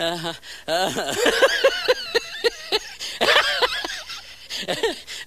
uh, uh,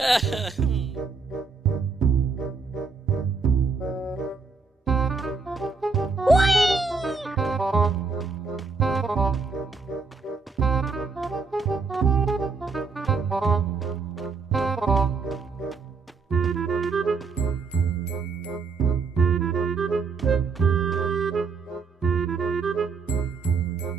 uh.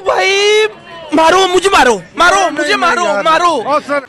भाई। मारो मुझे मारो। मारो मुझे मारो मारो। सर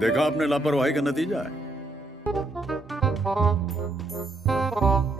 देखा आपने लापरवाही का नतीजा है। Música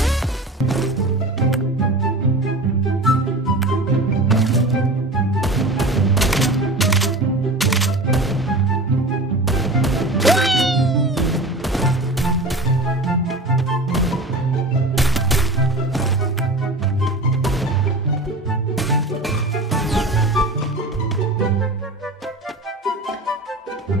thank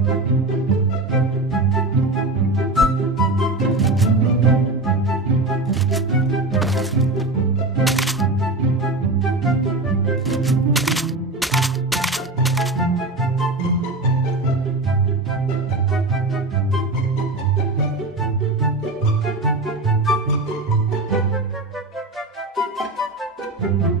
mm -hmm. you